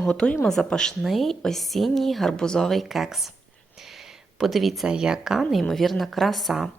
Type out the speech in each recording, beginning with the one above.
Готуємо запашний осінній гарбузовий кекс. Подивіться, яка неймовірна краса.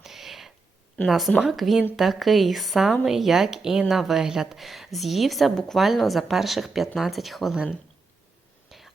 На смак він такий самий, як і на вигляд. З'ївся буквально за перших 15 хвилин.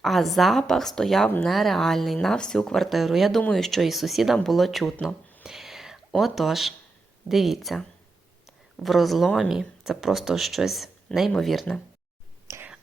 А запах стояв нереальний на всю квартиру. Я думаю, що і сусідам було чутно. Отож, дивіться, в розломі це просто щось неймовірне.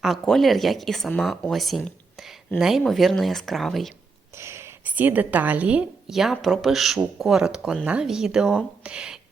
А колір, як і сама осінь, неймовірно яскравий. Всі деталі я пропишу коротко на відео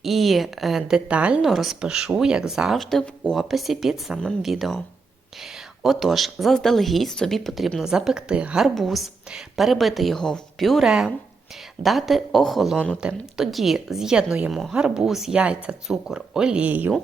і е, детально розпишу, як завжди, в описі під самим відео. Отож, заздалегідь собі потрібно запекти гарбуз, перебити його в пюре, дати охолонути. Тоді з'єднуємо гарбуз, яйця, цукор, олію,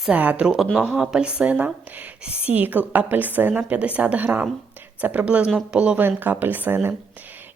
цедру одного апельсина, сік апельсина 50 грам, це приблизно половинка апельсини.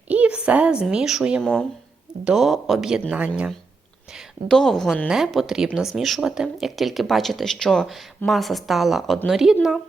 І все змішуємо до об'єднання. Довго не потрібно змішувати. Як тільки бачите, що маса стала однорідна,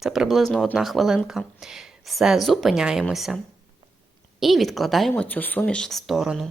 це приблизно одна хвилинка, все зупиняємося і відкладаємо цю суміш в сторону.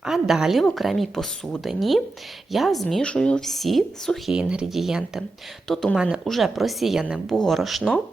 А далі в окремій посудині я змішую всі сухі інгредієнти. Тут у мене вже просіяне борошно,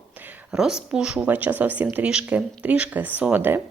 розпушувача зовсім трішки, трішки соди,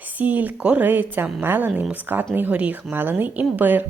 сіль, кориця, мелений мускатний горіх, мелений імбир.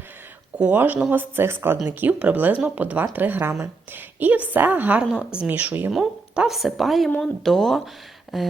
Кожного з цих складників приблизно по 2-3 грами. І все гарно змішуємо та всипаємо до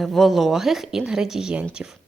вологих інгредієнтів.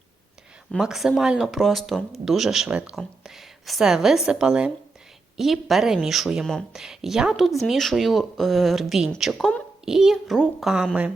Максимально просто, дуже швидко. Все висипали і перемішуємо. Я тут змішую вінчиком і руками,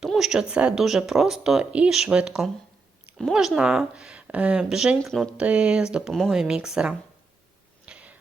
тому що це дуже просто і швидко. Можна бжинькнути з допомогою міксера.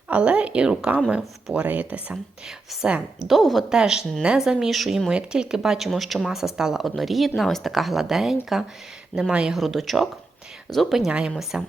Але і руками впораєтеся. Все, довго теж не замішуємо. Як тільки бачимо, що маса стала однорідна, ось така гладенька, немає грудочок, зупиняємося.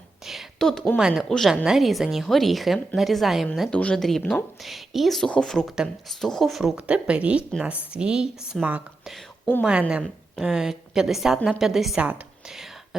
Тут у мене вже нарізані горіхи, нарізаємо не дуже дрібно, і сухофрукти. Сухофрукти беріть на свій смак. У мене 50 на 50.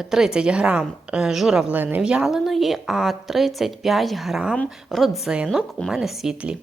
30 грам журавлини в'яленої, а 35 грам родзинок у мене світлі.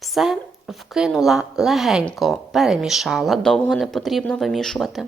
Все вкинула, легенько перемішала, довго не потрібно вимішувати.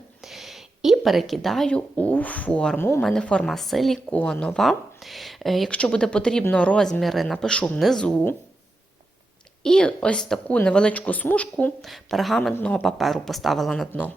І перекидаю у форму. У мене форма силіконова. Якщо буде потрібно розміри, напишу внизу. І ось таку невеличку смужку пергаментного паперу поставила на дно.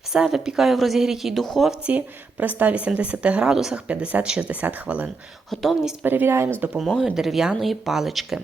Все випікаю в розігрітій духовці при 180 градусах 50-60 хвилин. Готовність перевіряємо з допомогою дерев'яної палички.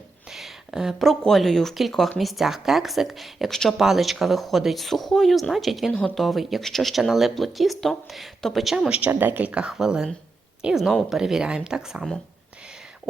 Проколюю в кількох місцях кексик. Якщо паличка виходить сухою, значить він готовий. Якщо ще налипло тісто, то печемо ще декілька хвилин. І знову перевіряємо так само.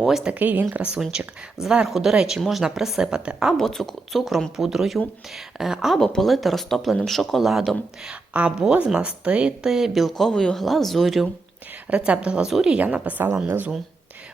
Ось такий він красунчик. Зверху, до речі, можна присипати або цукром пудрою, або полити розтопленим шоколадом, або змастити білковою глазурю. Рецепт глазурі я написала внизу.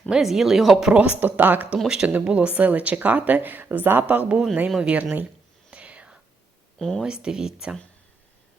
Ми з'їли його просто так, тому що не було сили чекати, запах був неймовірний. Ось дивіться.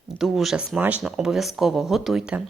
Дуже смачно, обов'язково готуйте.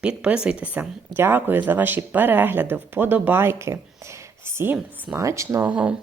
Підписуйтеся. Дякую за ваші перегляди, вподобайки. Всім смачного!